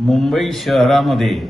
मुंबई शहरामध्ये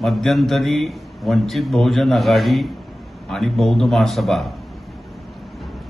मध्यंतरी वंचित बहुजन आघाडी आणि बौद्ध महासभा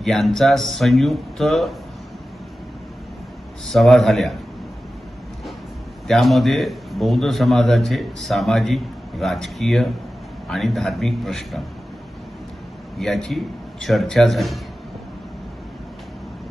यांचा संयुक्त सभा झाल्या. त्यामध्ये बौद्ध समाजाचे सामाजिक राजकीय आणि धार्मिक प्रश्न याची चर्चा झाली.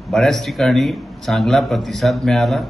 बऱ्याच ठिकाणी चांगला प्रतिसाद मिळाला.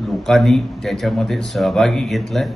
लोकांनी त्याच्यामध्ये सहभागी घेतलाय.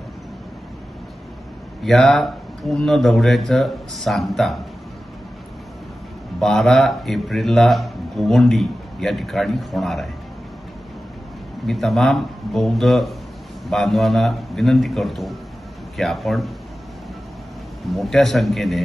या पूर्ण दौऱ्याचं सांगता बारा एप्रिलला गोवंडी या ठिकाणी होणार आहे. मी तमाम बौद्ध बांधवांना विनंती करतो की आपण मोठ्या संख्येने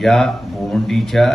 या गोवंडीच्या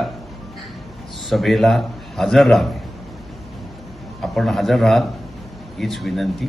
सभेला हजर राहावे. आपण हजर राहाल हीच विनंती.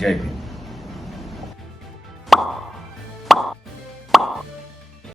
जय भीम.